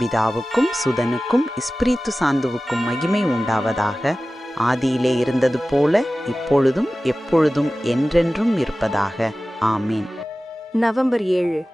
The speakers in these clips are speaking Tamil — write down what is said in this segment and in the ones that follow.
பிதாவுக்கும் சுதனுக்கும் இஸ்பிரித்து சாந்துவுக்கும் மகிமை உண்டாவதாக ஆதியிலே இருந்தது போல இப்பொழுதும் எப்பொழுதும் என்றென்றும் இருப்பதாக. ஆமீன். நவம்பர் ஏழு.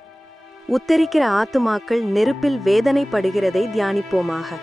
உத்தரிக்கிற ஆத்துமாக்கள் நெருப்பில் வேதனைப்படுகிறதை தியானிப்போமாக.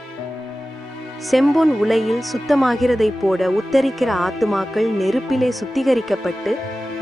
செம்பொன் உலையில் சுத்தமாகிறதைப் போட உத்தரிக்கிற ஆத்துமாக்கள் நெருப்பிலே சுத்திகரிக்கப்பட்டு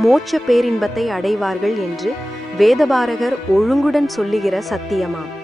மோட்ச பேரின்பத்தை அடைவார்கள் என்று வேதபாரகர் ஒழுங்குடன் சொல்லுகிற சத்தியமாம்.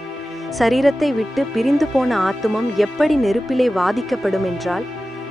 சரீரத்தை விட்டு பிரிந்து போன ஆத்துமம் எப்படி நெருப்பிலே வாதிக்கப்படும் என்றால்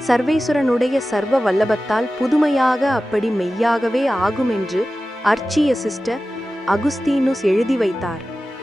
சர்வேஸ்வரனுடைய சர்வ வல்லபத்தால் புதுமையாக அப்படி மெய்யாகவே ஆகும் என்று அர்ச்சிய சிஸ்டர் அகுஸ்தீனுஸ் எழுதி வைத்தார்.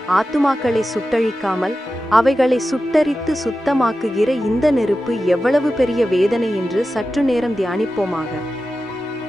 ஆத்துமாக்களை சுட்டழிக்காமல் அவைகளை சுட்டரித்து சுத்தமாக்குகிற இந்த நெருப்பு எவ்வளவு பெரிய வேதனை என்று சற்று நேரம் தியானிப்போமாக.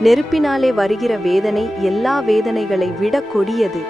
நெருப்பினாலே வருகிற வேதனை எல்லா வேதனைகளை விட கொடியது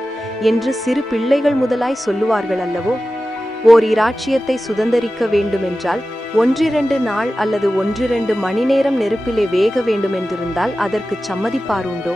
என்று சிறு பிள்ளைகள் முதலாய் சொல்லுவார்கள் அல்லவோ ஓர் இராட்சியத்தை சுதந்தரிக்க வேண்டுமென்றால் ஒன்றிரண்டு நாள் அல்லது ஒன்றிரண்டு மணி நேரம் நெருப்பிலே வேக வேண்டுமென்றிருந்தால் அதற்கு சம்மதிப்பாருண்டோ?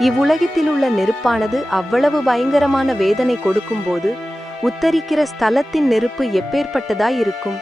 இவ்வுலகத்திலுள்ள நெருப்பானது அவ்வளவு பயங்கரமான வேதனை கொடுக்கும்போது உத்தரிக்கிற ஸ்தலத்தின் நெருப்பு எப்பேற்பட்டதாய் இருக்கும்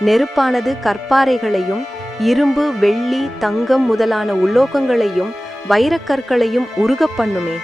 நெருப்பானது கற்பாறைகளையும் இரும்பு வெள்ளி தங்கம் முதலான உலோகங்களையும் வைரக்கற்களையும் உருகப் பண்ணுமே?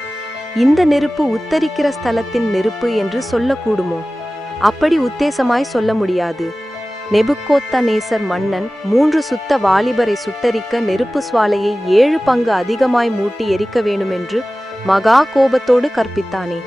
இந்த நெருப்பு உத்தரிக்கிற ஸ்தலத்தின் நெருப்பு என்று சொல்லக்கூடுமோ? அப்படி உத்தேசமாய் சொல்ல முடியாது. நெபுக்கோத்த நேசர் மன்னன் மூன்று சுத்த வாலிபரை சுட்டரிக்க நெருப்பு சுவாலையை ஏழு பங்கு அதிகமாய் மூட்டி எரிக்க வேணுமென்று மகா கோபத்தோடு கற்பித்தானே.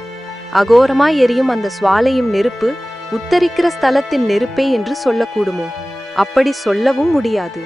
அகோரமாய் எரியும் அந்த சுவாலையும் நெருப்பு உத்தரிக்கிற ஸ்தலத்தின் நெருப்பே என்று சொல்லக்கூடுமோ? அப்படி சொல்லவும் முடியாது.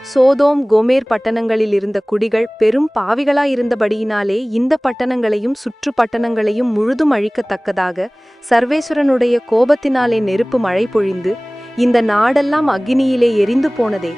சோதோம் கோமேர் பட்டணங்களில் இருந்த குடிகள் பெரும் பாவிகளாயிருந்தபடியினாலே இந்த பட்டணங்களையும் சுற்று பட்டணங்களையும் முழுதும் அழிக்கத்தக்கதாக சர்வேஸ்வரனுடைய கோபத்தினாலே நெருப்பு மழை பொழிந்து இந்த நாடெல்லாம் அக்னியிலே எரிந்து போனதே.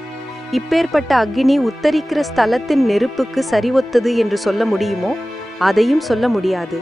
இப்பேற்பட்ட அக்னி உத்தரிக்கிற ஸ்தலத்தின் நெருப்புக்கு சரிவொத்தது என்று சொல்ல முடியுமோ? அதையும் சொல்ல முடியாது.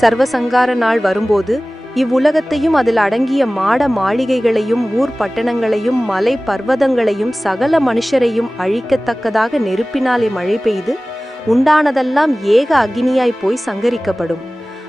சர்வசங்கார நாள் வரும்போது இவ்வுலகத்தையும் அதில் அடங்கிய மாட மாளிகைகளையும் ஊர் பட்டணங்களையும் மலை பர்வதங்களையும் சகல மனுஷரையும் அழிக்கத்தக்கதாக நெருப்பினாலே மழை பெய்து உண்டானதெல்லாம் ஏக அக்னியாய் போய் சங்கரிக்கப்படும்.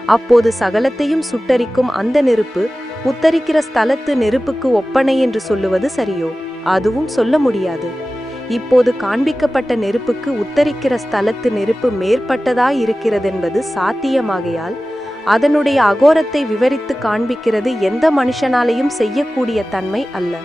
அப்போது சகலத்தையும் சுட்டரிக்கும் அந்த நெருப்பு உத்தரிக்கிற ஸ்தலத்து நெருப்புக்கு ஒப்பனை என்று சொல்லுவது சரியோ? அதுவும் சொல்ல முடியாது. இப்போது காண்பிக்கப்பட்ட நெருப்புக்கு உத்தரிக்கிற ஸ்தலத்து நெருப்பு மேற்பட்டதாய் இருக்கிறதென்பது சாத்தியமாகையால் அதனுடைய அகோரத்தை விவரித்து காண்பிக்கிறது எந்த மனுஷனாலையும் செய்யக்கூடிய தன்மை அல்ல.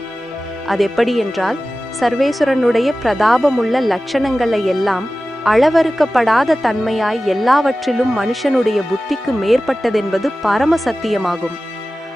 அது எப்படி என்றால் சர்வேஸ்வரனுடைய பிரதாபமுள்ள லட்சணங்களை எல்லாம் அளவறுக்கப்படாத தன்மையாய் எல்லாவற்றிலும் மனுஷனுடைய புத்திக்கு மேற்பட்டதென்பது பரம சத்தியமாகும்.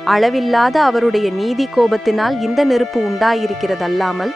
அளவில்லாத அவருடைய நீதி கோபத்தினால் இந்த நெருப்பு உண்டாயிருக்கிறதல்லாமல்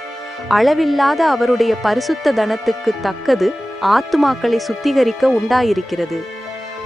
அளவில்லாத அவருடைய பரிசுத்த தனத்துக்கு தக்கது ஆத்துமாக்களை சுத்திகரிக்க உண்டாயிருக்கிறது.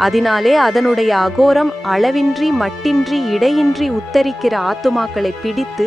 அதனாலே அதனுடைய அகோரம் அளவின்றி மட்டின்றி இடையின்றி உத்தரிக்கிற ஆத்துமாக்களை பிடித்து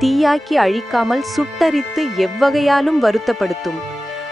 தீயாக்கி அழிக்காமல் சுட்டரித்து எவ்வகையாலும் வருத்தப்படுத்தும்.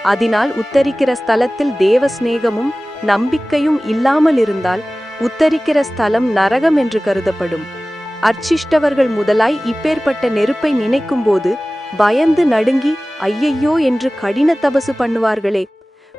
அதனால் உத்தரிக்கிற ஸ்தலத்தில் தேவ சிநேகமும் நம்பிக்கையும் இல்லாமல் இருந்தால் உத்தரிக்கிற ஸ்தலம் நரகம் என்று கருதப்படும். அர்ச்சிஷ்டவர்கள் முதலாய் இப்பேற்பட்ட நெருப்பை நினைக்கும்போது பயந்து நடுங்கி ஐயையோ என்று கடின தபசு பண்ணுவார்களே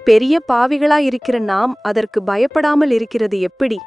பெரிய பாவிகளாயிருக்கிற நாம் அதற்கு பயப்படாமல் இருக்கிறது எப்படி?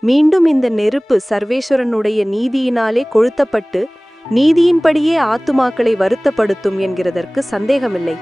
மீண்டும் இந்த நெருப்பு சர்வேஸ்வரனுடைய நீதியினாலே கொழுத்தப்பட்டு நீதியின்படியே ஆத்துமாக்களை வருத்தப்படுத்தும் என்கிறதற்கு சந்தேகமில்லை.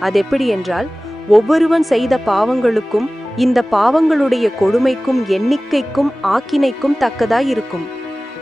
அதெப்படி என்றால் ஒவ்வொருவன் செய்த பாவங்களுக்கும் இந்த பாவங்களுடைய கொடுமைக்கும் எண்ணிக்கைக்கும் ஆக்கினைக்கும் தக்கதாயிருக்கும்.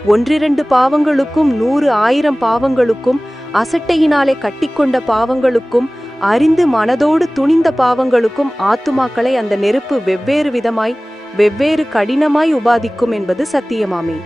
ஒன்றிரண்டு பாவங்களுக்கும் நூறு ஆயிரம் பாவங்களுக்கும் அசட்டையினாலே கட்டிக்கொண்ட பாவங்களுக்கும் அறிந்து மனதோடு துணிந்த பாவங்களுக்கும் ஆத்துமாக்களை அந்த நெருப்பு வெவ்வேறு விதமாய் வெவ்வேறு கடினமாய் உபாதிக்கும் என்பது சத்தியமாமே.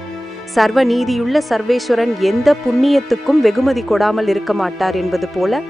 சர்வ நீதியுள்ள சர்வேஸ்வரன் எந்த புண்ணியத்துக்கும் வெகுமதி கொடாமல் இருக்க மாட்டார் என்பது போல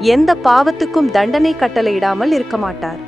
எந்த பாவத்துக்கும் தண்டனை கட்டளையிடாமல் இருக்க மாட்டார்.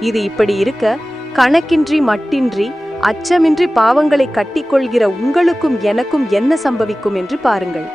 இது இப்படி இருக்க கணக்கின்றி மட்டின்றி அச்சமின்றி பாவங்களை கட்டிக்கொள்கிற உங்களுக்கும் எனக்கும் என்ன சம்பவிக்கும் என்று பாருங்கள்.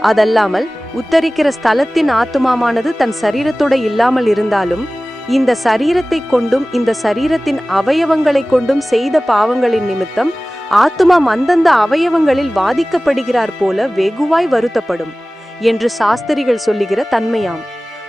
அதல்லாமல் உத்தரிக்கிற ஸ்தலத்தின் ஆத்துமாமானது தன் சரீரத்தோட இல்லாமல் இருந்தாலும் இந்த சரீரத்தை கொண்டும் இந்த சரீரத்தின் அவயவங்களை கொண்டும் செய்த பாவங்களின் நிமித்தம் ஆத்துமா அந்தந்த அவயவங்களில் வாதிக்கப்படுகிறார் போல வெகுவாய் வருத்தப்படும் என்று சாஸ்திரிகள் சொல்லுகிற தன்மையாம்.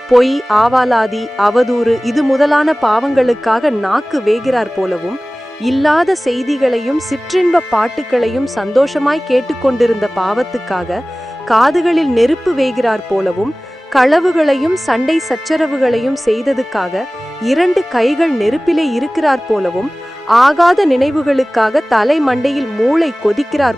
பொய் ஆவாலாதி அவதூறு இது முதலான பாவங்களுக்காக நாக்கு வேகிறார் போலவும் இல்லாத செய்திகளையும் சிற்றின்ப பாட்டுகளையும் சந்தோஷமாய் கேட்டுக்கொண்டிருந்த பாவத்துக்காக காதுகளில் நெருப்பு வேகிறார் போலவும் களவுகளையும் சண்டை சச்சரவுகளையும் செய்ததுக்காக இரண்டு கைகள் நெருப்பிலே இருக்கிறார் போலவும் ஆகாத நினைவுகளுக்காக தலை மண்டையில் மூளை கொதிக்கிறார்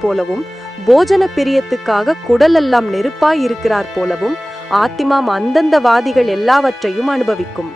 போலவும் போஜன பிரியத்துக்காக குடலெல்லாம் நெருப்பாய் இருக்கிறார் போலவும் ஆத்திமாம் அந்தந்த வாதிகள் எல்லாவற்றையும் அனுபவிக்கும்.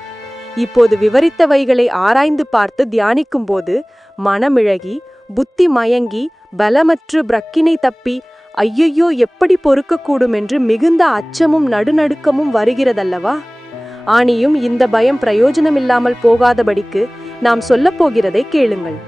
இப்போது விவரித்தவைகளை ஆராய்ந்து பார்த்து தியானிக்கும் போது மனமிழகி புத்தி மயங்கி பலமற்று பிரக்கினை தப்பி ஐயையோ எப்படி பொறுக்கக்கூடும் என்று மிகுந்த அச்சமும் நடுநடுக்கமும் வருகிறதல்லவா? ஆனியும் இந்த பயம் பிரயோஜனமில்லாமல் போகாதபடிக்கு நாம் சொல்லப்போகிறதை கேளுங்கள்.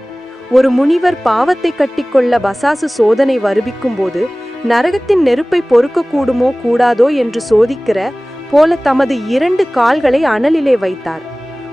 ஒரு முனிவர் பாவத்தை கட்டிக்கொள்ள பசாசு சோதனை வருவிக்கும் போது நரகத்தின் நெருப்பை பொறுக்கக்கூடுமோ கூடாதோ என்று சோதிக்கிற போல தமது இரண்டு கால்களை அனலிலே வைத்தார்.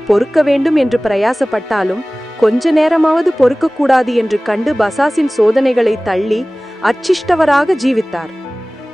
பொறுக்க வேண்டும் என்று பிரயாசப்பட்டாலும் கொஞ்ச நேரமாவது பொறுக்கக்கூடாது என்று கண்டு பசாசின் சோதனைகளை தள்ளி அச்சிஷ்டவராக ஜீவித்தார்.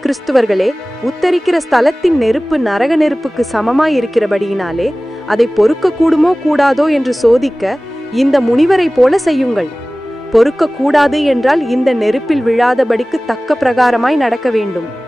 கிறிஸ்துவர்களே உத்தரிக்கிற ஸ்தலத்தின் நெருப்பு நரக நெருப்புக்கு சமமாய் இருக்கிறபடியினாலே அதை பொறுக்க கூடுமோ கூடாதோ என்று சோதிக்க இந்த முனிவரை போல செய்யுங்கள். பொறுக்க கூடாது என்றால் இந்த நெருப்பில் விழாதபடிக்கு தக்க பிரகாரமாய் நடக்க வேண்டும்.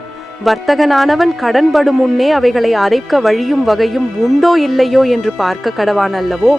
வர்த்தகனானவன் கடன்படும் முன்னே அவைகளை அரைக்க வழியும் வகையும் உண்டோ இல்லையோ என்று பார்க்க கடவான் அல்லவோ?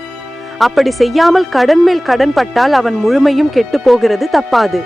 அப்படி செய்யாமல் கடன் மேல் கடன் பட்டால் அவன் முழுமையும் கெட்டு போகிறது தப்பாது.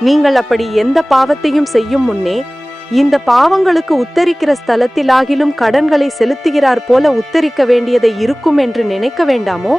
நீங்கள் அப்படி எந்த பாவத்தையும் செய்யும் முன்னே இந்த பாவங்களுக்கு உத்தரிக்கிற ஸ்தலத்திலாகிலும் கடன்களை செலுத்துகிறார் போல உத்தரிக்க வேண்டியதை இருக்கும் என்று நினைக்க வேண்டாமோ?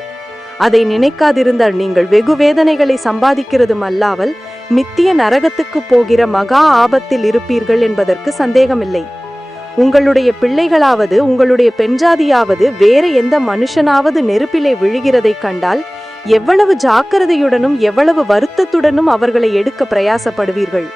அதை நினைக்காதிருந்தால் நீங்கள் வெகு வேதனைகளை சம்பாதிக்கிறதும் அல்லாமல் நித்திய நரகத்துக்கு போகிற மகா ஆபத்தில் இருப்பீர்கள் என்பதற்கு சந்தேகமில்லை. உங்களுடைய பிள்ளைகளாவது உங்களுடைய பெண்ஜாதியாவது வேற எந்த மனுஷனாவது நெருப்பிலே விழுகிறதை கண்டால் எவ்வளவு ஜாக்கிரதையுடனும் எவ்வளவு வருத்தத்துடனும் அவர்களை எடுக்க பிரயாசப்படுவீர்கள்.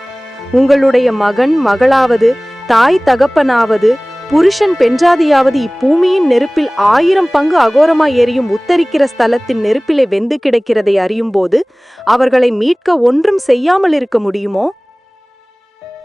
உங்களுடைய மகன் மகளாவது தாய் தகப்பனாவது புருஷன் பெண்ஜாதியாவது இப்பூமியின் நெருப்பில் ஆயிரம் பங்கு அகோரமாய் எரியும் உத்தரிக்கிற ஸ்தலத்தின் நெருப்பிலே வெந்து கிடக்கிறதை அறியும்போது அவர்களை மீட்க ஒன்றும் செய்யாமல் இருக்க முடியுமோ?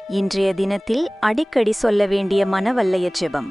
இன்றைய தினத்தில் அடிக்கடி சொல்ல வேண்டிய மனவல்லைய ஜெபம்.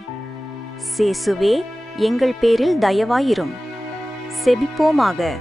சேசுவே எங்கள் பேரில் தயவாயிரும். செபிப்போமாக.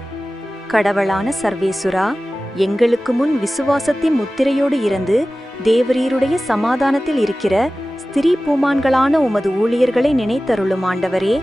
கடவுளான சர்வேசுரா எங்களுக்கு முன் விசுவாசத்தின் முத்திரையோடு இருந்து தேவரீருடைய சமாதானத்தில் இருக்கிற ஸ்திரீ பூமான்களான உமது ஊழியர்களை நினைத்தருளும் ஆண்டவரே.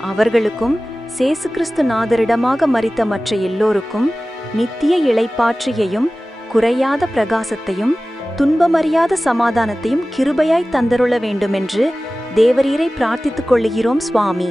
அவர்களுக்கும் சேசு கிறிஸ்து நாதரிடமாக மறித்த மற்ற எல்லோருக்கும் நித்திய இளைப்பாற்றியையும் குறையாத பிரகாசத்தையும் துன்பமறியாத சமாதானத்தையும் கிருபையாய் தந்தருள வேண்டுமென்று தேவரீரை பிரார்த்தித்துக் கொள்ளுகிறோம் சுவாமி.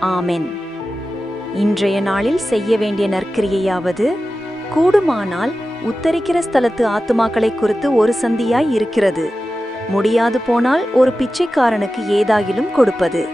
ஆமென். இன்றைய நாளில் செய்ய வேண்டிய நற்கிரியையாவது கூடுமானால் உத்தரிக்கிற ஸ்தலத்து ஆத்துமாக்களை குறித்து ஒரு சந்தியாய் இருக்கிறது. முடியாது போனால் ஒரு பிச்சைக்காரனுக்கு ஏதாகிலும் கொடுப்பது.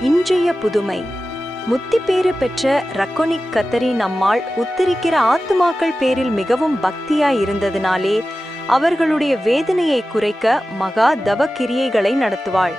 இன்றைய புதுமை. முத்தி பேறு பெற்ற ரக்கோனிக் கத்தரி நம்மால் உத்தரிக்கிற ஆத்துமாக்கள் பேரில் மிகவும் பக்தியாய் இருந்ததினாலே அவர்களுடைய வேதனையை குறைக்க மகா தவ கிரியைகளை நடத்துவாள்.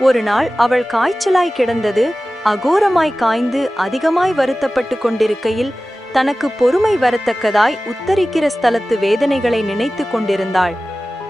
ஒரு நாள் அவள் காய்ச்சலாய் கிடந்தது அகோரமாய் காய்ந்து அதிகமாய் வருத்தப்பட்டு கொண்டிருக்கையில் தனக்கு பொறுமை வரத்தக்கதாய் உத்தரிக்கிற ஸ்தலத்து வேதனைகளை நினைத்து கொண்டிருந்தாள்.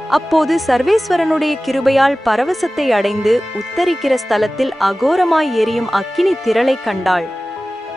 அப்போது சர்வேஸ்வரனுடைய கிருபையால் பரவசத்தை அடைந்து உத்தரிக்கிற ஸ்தலத்தில் அகோரமாய் எரியும் அக்கினி திரளைக் கண்டாள்.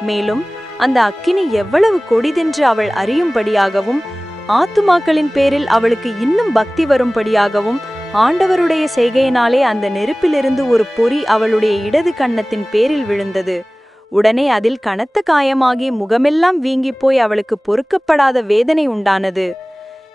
மேலும் அந்த அக்கினி எவ்வளவு கொடிதென்று அவள் அறியும்படியாகவும் ஆத்துமாக்களின் பேரில் அவளுக்கு இன்னும் பக்தி வரும்படியாகவும் ஆண்டவருடைய செய்கையினாலே அந்த நெருப்பிலிருந்து ஒரு பொறி அவளுடைய இடது கன்னத்தின் பேரில் விழுந்தது. உடனே அதில் கனத்த காயமாகி முகமெல்லாம் வீங்கிப் போய் அவளுக்கு பொறுக்கப்படாத வேதனை உண்டானது.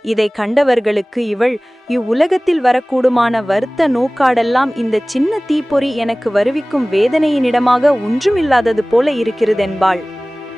இதை கண்டவர்களுக்கு இவள் இவ்வுலகத்தில் வரக்கூடுமான வருத்த நோக்காடெல்லாம் இந்த சின்ன தீப்பொறி எனக்கு வருவிக்கும் வேதனையினிடமாக ஒன்றுமில்லாதது போல இருக்கிறதென்பாள்.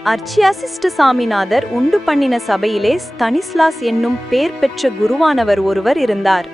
அர்ச்சியாசிஸ்ட சாமிநாதர் உண்டு பண்ணின சபையிலே ஸ்தனிஸ்லாஸ் என்னும் பேர் பெற்ற குருவானவர் ஒருவர் இருந்தார்.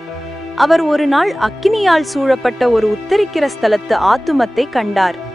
அவர் ஒரு நாள் அக்கினியால் சூழப்பட்ட ஒரு உத்தரிக்கிற ஸ்தலத்து ஆத்துமத்தை கண்டார்.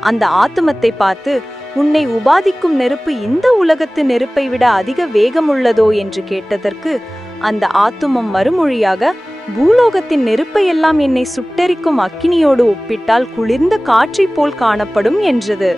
அந்த ஆத்துமத்தை பார்த்து உன்னை உபாதிக்கும் நெருப்பு இந்த உலகத்து நெருப்பை விட அதிக வேகமுள்ளதோ? என்று கேட்டதற்கு அந்த ஆத்துமம் மறுமொழியாக பூலோகத்தின் நெருப்பையெல்லாம் என்னை சுட்டெரிக்கும் அக்கினியோடு ஒப்பிட்டால் குளிர்ந்த காற்றைப் போல் காணப்படும் என்றது.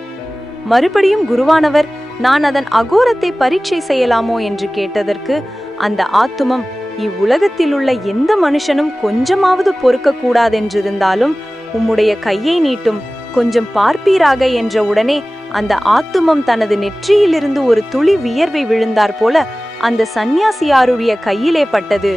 மறுபடியும் குருவானவர் நான் அதன் அகோரத்தை பரீட்சை செய்யலாமோ? என்று கேட்டதற்கு அந்த ஆத்துமம் இவ்வுலகத்தில் உள்ள எந்த மனுஷனும் கொஞ்சமாவது பொறுக்க கூடாதென்றிருந்தாலும் உம்முடைய கையை நீட்டும். கொஞ்சம் பார்ப்பீராக என்ற உடனே அந்த ஆத்துமம் தனது நெற்றியிலிருந்து ஒரு துளி வியர்வை விழுந்தார் போல அந்த சந்நியாசியாருடைய கையிலே பட்டது.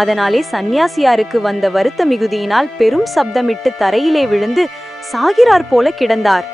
அதனாலே சந்நியாசியாருக்கு வந்த வருத்த மிகுதியினால் பெரும் சப்தமிட்டு தரையிலே விழுந்து சாகிறார் போல கிடந்தார்.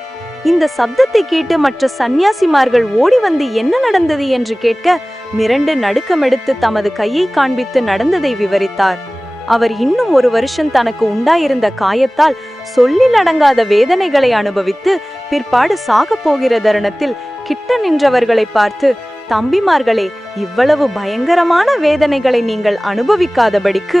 இந்த சப்தத்தை கேட்டு மற்ற சந்நியாசிமார்கள் ஓடி வந்து என்ன நடந்தது என்று கேட்க மிரண்டு நடுக்கமெடுத்து தமது கையை காண்பித்து நடந்ததை விவரித்தார். அவர் இன்னும் ஒரு வருஷம் தனக்கு உண்டாயிருந்த காயத்தால் சொல்லில் அடங்காத வேதனைகளை அனுபவித்து பிற்பாடு சாகப் போகிற தருணத்தில் கிட்ட நின்றவர்களை பார்த்து தம்பிமார்களே இவ்வளவு பயங்கரமான வேதனைகளை நீங்கள் அனுபவிக்காதபடிக்கு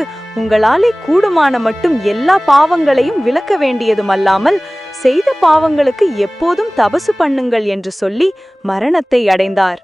உங்களாலே கூடுமான மட்டும் எல்லா பாவங்களையும் விளக்க வேண்டியதுமல்லாமல் செய்த பாவங்களுக்கு எப்போதும் தபசு பண்ணுங்கள் என்று சொல்லி மரணத்தை அடைந்தார்.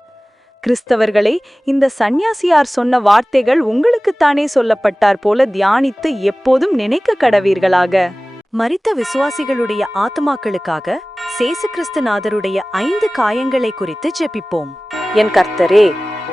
கிறிஸ்தவர்களே இந்த சந்நியாசியார் சொன்ன வார்த்தைகள் உங்களுக்குத்தானே சொல்லப்பட்டார் போல தியானித்து எப்போதும் நினைக்க கடவீர்களாக. மறித்த விசுவாசிகளுடைய ஆத்மாக்களுக்காக சேசு கிறிஸ்துநாதருடைய ஐந்து காயங்களை குறித்து ஜெபிப்போம். என் கர்த்தரே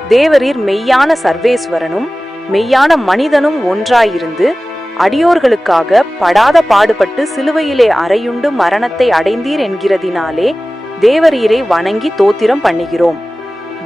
தேவரீர் மெய்யான சர்வேஸ்வரனும் மெய்யான மனிதனும் ஒன்றாயிருந்து அடியோர்களுக்காக படாத பாடுபட்டு சிலுவையிலே அறையுண்டு மரணத்தை அடைந்தீர் என்கிறதினாலே தேவரீரை வணங்கி தோத்திரம் பண்ணுகிறோம்.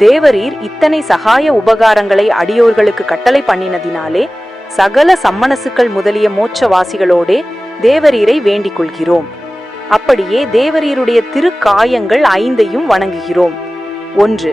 தேவரீர் இத்தனை சகாய உபகாரங்களை அடியோர்களுக்கு கட்டளை பண்ணினதினாலே சகல சம்மனசுக்கள் முதலிய மோட்சவாசிகளோடே தேவரீரை வேண்டிக் கொள்கிறோம் அப்படியே தேவரீருடைய திருக்காயங்கள் ஐந்தையும் வணங்குகிறோம். ஒன்று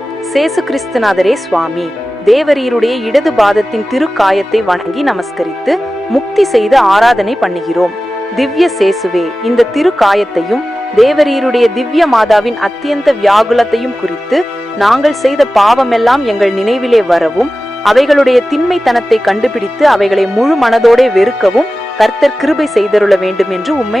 சேசு கிறிஸ்துநாதரே சுவாமி தேவரீருடைய இடது பாதத்தின் திருக்காயத்தை வணங்கி நமஸ்கரித்து முக்தி செய்து ஆராதனை பண்ணுகிறோம். திவ்ய சேசுவே இந்த திருக்காயத்தையும் தேவரீருடைய திவ்ய மாதாவின் அத்தியந்த வியாகுலத்தையும் குறித்து நாங்கள் செய்த பாவமெல்லாம் எங்கள் நினைவிலே வரவும் அவைகளுடைய திண்மைத்தனத்தை கண்டுபிடித்து அவைகளை முழு மனதோடே வெறுக்கவும் கர்த்தர் கிருபை செய்தருள வேண்டும் என்று உம்மை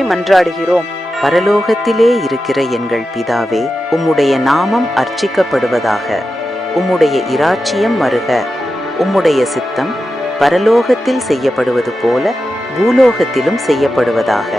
மன்றாடுகிறோம். பரலோகத்திலே இருக்கிற எங்கள் பிதாவே உம்முடைய நாமம் அர்ச்சிக்கப்படுவதாக உம்முடைய இராச்சியம் மருக உம்முடைய சித்தம் பரலோகத்தில் செய்யப்படுவது போல பூலோகத்திலும் செய்யப்படுவதாக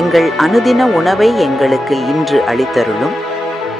எங்கள் அனுதின உணவை எங்களுக்கு இன்று அளித்தருளும்.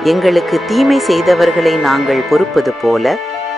எங்களுக்கு தீமை செய்தவர்களை நாங்கள் பொறுப்பது போல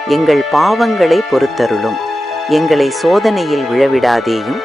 எங்கள் பாவங்களை பொறுத்தருளும். எங்களை சோதனையில் விழவிடாதேயும்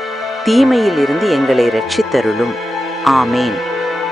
தீமையிலிருந்து எங்களை ரட்சித்தருளும் ஆமேன்.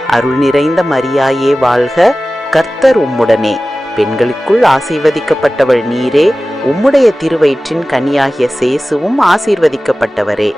அருள் நிறைந்த மரியாயே வாழ்க கர்த்தர் உம்முடனே. பெண்களுக்குள் ஆசீர்வதிக்கப்பட்டவள் நீரே உம்முடைய திருவயிற்றின் கனியாகிய சேசுவும் ஆசீர்வதிக்கப்பட்டவரே.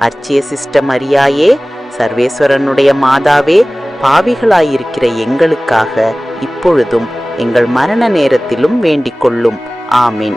அர்ச்சிய சிஸ்ட மரியாயே சர்வேஸ்வரனுடைய மாதாவே பாவிகளாயிருக்கிற எங்களுக்காக இப்பொழுதும் எங்கள் மரண நேரத்திலும் வேண்டிக் கொள்ளும் ஆமீன்.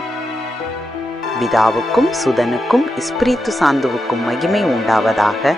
பிதாவுக்கும் சுதனுக்கும் இஸ்பிரித்து சாந்துவுக்கும் மகிமை உண்டாவதாக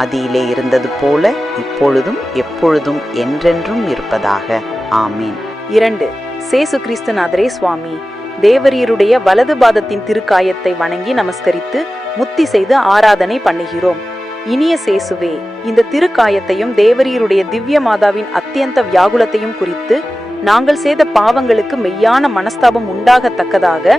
ஆதியிலே இருந்தது போல இப்பொழுதும் எப்பொழுதும் என்றென்றும் இருப்பதாக. ஆமீன். இரண்டு சேசு கிறிஸ்துநாதரே சுவாமி தேவரீருடைய வலது பாதத்தின் திருக்காயத்தை வணங்கி நமஸ்கரித்து முத்தி செய்து ஆராதனை பண்ணுகிறோம். இனிய சேசுவே இந்த திருக்காயத்தையும் தேவரீருடைய திவ்ய மாதாவின் அத்தியந்த வியாகுலத்தையும் குறித்து நாங்கள் செய்த பாவங்களுக்கு மெய்யான மனஸ்தாபம் உண்டாகத்தக்கதாக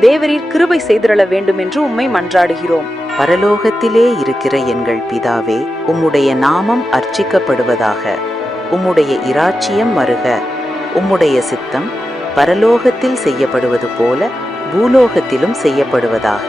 தேவரீர் கிருபை செய்திரள வேண்டும் என்று உம்மை மன்றாடுகிறோம். பரலோகத்திலே இருக்கிற எங்கள் பிதாவே உம்முடைய நாமம் அர்ச்சிக்கப்படுவதாக உம்முடைய இராச்சியம் மருக உம்முடைய சித்தம் பரலோகத்தில் செய்யப்படுவது போல பூலோகத்திலும் செய்யப்படுவதாக.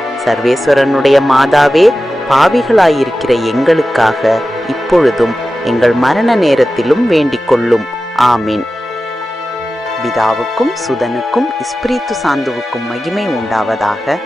சர்வேஸ்வரனுடைய மாதாவே பாவிகளாயிருக்கிற எங்களுக்காக இப்பொழுதும் எங்கள் மரண நேரத்திலும் வேண்டிக் கொள்ளும். ஆமீன். பிதாவுக்கும் சுதனுக்கும் இஸ்பிரித்து சாந்துவுக்கும் மகிமை உண்டாவதாக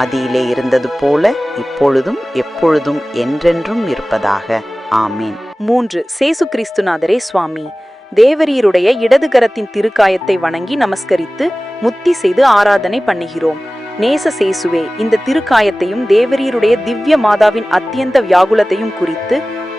ஆதியிலே இருந்தது போல இப்பொழுதும் எப்பொழுதும் என்றென்றும் இருப்பதாக. ஆமீன். மூன்று. சேசு கிறிஸ்துநாதரே சுவாமி தேவரீருடைய இடதுகரத்தின் திருக்காயத்தை வணங்கி நமஸ்கரித்து முத்தி செய்து ஆராதனை பண்ணுகிறோம். நேச சேசுவே இந்த திருக்காயத்தையும் தேவரீருடைய திவ்ய மாதாவின் அத்தியந்த வியாகுலத்தையும் குறித்து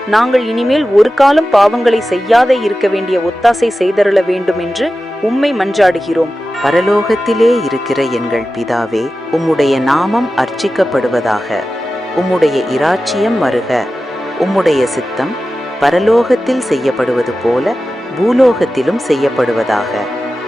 நாங்கள் இனிமேல் ஒரு காலம் பாவங்களை செய்யாதே இருக்க வேண்டிய ஒத்தாசை செய்தருள வேண்டும் என்று உம்மை மன்றாடுகிறோம். பரலோகத்திலே இருக்கிற எங்கள் பிதாவே உம்முடைய நாமம் அர்ச்சிக்கப்படுவதாக உம்முடைய இராச்சியம் மருக உம்முடைய சித்தம் பரலோகத்தில் செய்யப்படுவது போல பூலோகத்திலும் செய்யப்படுவதாக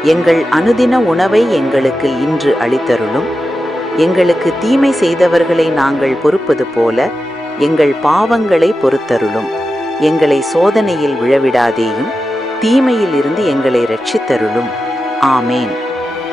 எங்கள் அனுதின உணவை எங்களுக்கு இன்று அளித்தருளும். எங்களுக்கு தீமை செய்தவர்களை நாங்கள் பொறுப்பது போல எங்கள் பாவங்களை பொறுத்தருளும். எங்களை சோதனையில் விழவிடாதேயும் தீமையில் இருந்து எங்களை ரட்சித்தருளும் ஆமேன்.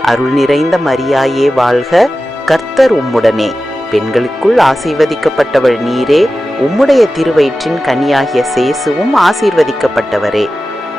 அருள் நிறைந்த மரியாயே வாழ்க. கர்த்தர் உம்முடனே. பெண்களுக்குள் ஆசீர்வதிக்கப்பட்டவள் நீரே. உம்முடைய திருவயிற்றின் கனியாகிய சேசுவும் ஆசீர்வதிக்கப்பட்டவரே.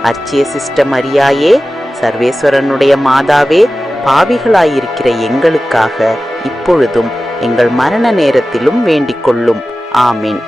அர்ச்சிய சிஸ்ட மரியாயே சர்வேஸ்வரனுடைய மாதாவே பாவிகளாயிருக்கிற எங்களுக்காக இப்பொழுதும் எங்கள் மரண நேரத்திலும் வேண்டிக் கொள்ளும் ஆமீன்.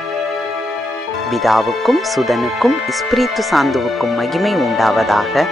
பிதாவுக்கும் சுதனுக்கும் இஸ்பிரித்து சாந்துவுக்கும் மகிமை உண்டாவதாக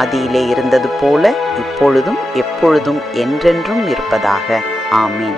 ஆதியிலே இருந்தது போல இப்பொழுதும் எப்பொழுதும் என்றென்றும் இருப்பதாக. ஆமீன்.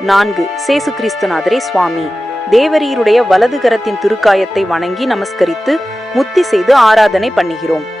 நான்கு சேசு கிறிஸ்துநாதரே சுவாமி தேவரீருடைய வலது கரத்தின் திருக்காயத்தை வணங்கி நமஸ்கரித்து முத்தி செய்து ஆராதனை பண்ணுகிறோம்.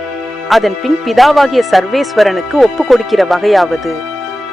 அதன் பின் பிதாவாகிய சர்வேஸ்வரனுக்கு ஒப்பு கொடுக்கிற வகையாவது.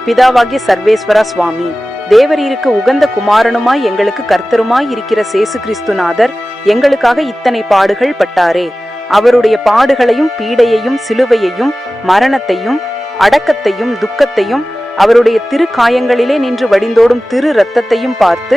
பிதாவாகிய சர்வேஸ்வரா சுவாமி தேவரீருக்கு உகந்த குமாரனுமாய் எங்களுக்கு கர்த்தருமாய் இருக்கிற சேசு கிறிஸ்துநாதர் எங்களுக்காக இத்தனை பாடுகள் பட்டாரே. அவருடைய பாடுகளையும் பீடையையும் சிலுவையையும் மரணத்தையும் அடக்கத்தையும் துக்கத்தையும் அவருடைய திருக்காயங்களிலே நின்று வடிந்தோடும் திரு இரத்தத்தையும் பார்த்து